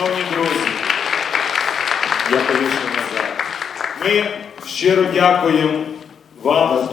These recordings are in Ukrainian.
Шановні друзі, я повішу назад. Ми щиро дякуємо вам,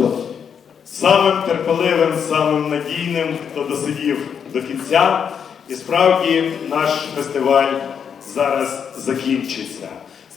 самим терпеливим, самим надійним, хто досидів до кінця. І справді наш фестиваль зараз закінчиться.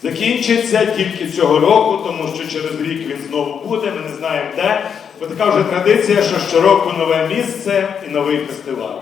Закінчиться тільки цього року, тому що через рік він знову буде, ми не знаємо де. Бо така вже традиція, що щороку нове місце і новий фестиваль.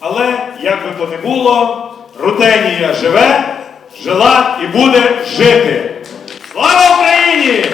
Але як би то не було, Рутенія живе, жила і буде жити. Слава Україні!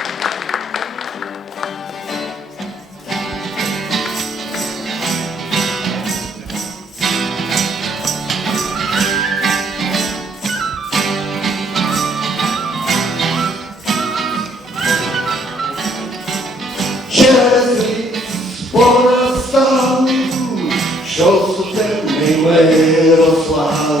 Що сутенний мирославу,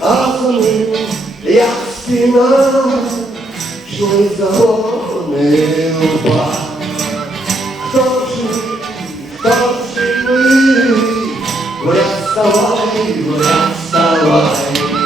а за ним, як стіна, йшли загони лба. Хто жив, хто живий, вряд вставай, вряд вставай,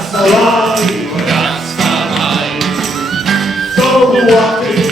вставай, Зорувати,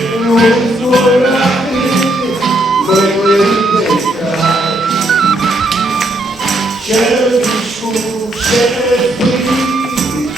милий край. Через річку, через брід,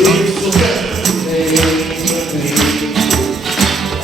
лісу темний.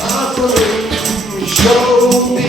А коли йшов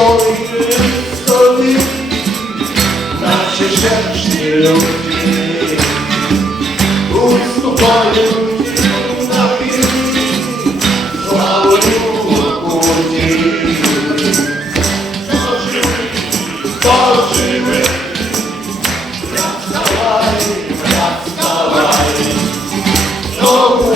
Señor.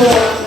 Lord.